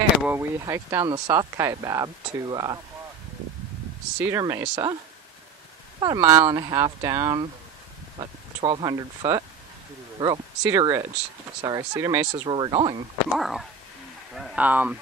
Okay, well we hiked down the South Kaibab to uh, Cedar Mesa. About a mile and a half down, about 1,200 foot. Real Cedar Ridge. Sorry, Cedar Mesa is where we're going tomorrow. Um,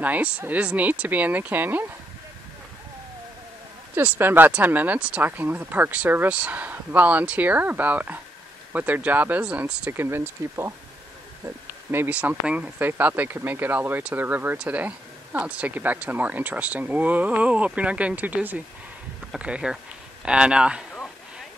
nice. It is neat to be in the canyon. Just spent about 10 minutes talking with a Park Service volunteer about what their job is, and it's to convince people maybe something, if they thought they could make it all the way to the river today. Let's take you back to the more interesting. Whoa, hope you're not getting too dizzy. Okay, here. And uh,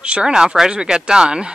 sure enough, right as we get done,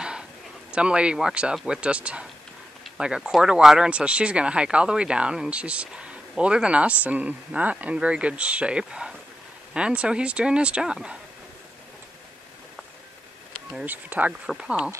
some lady walks up with just like a quart of water and says she's going to hike all the way down, and she's older than us and not in very good shape. And so he's doing his job. There's photographer Paul.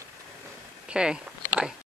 Okay, bye.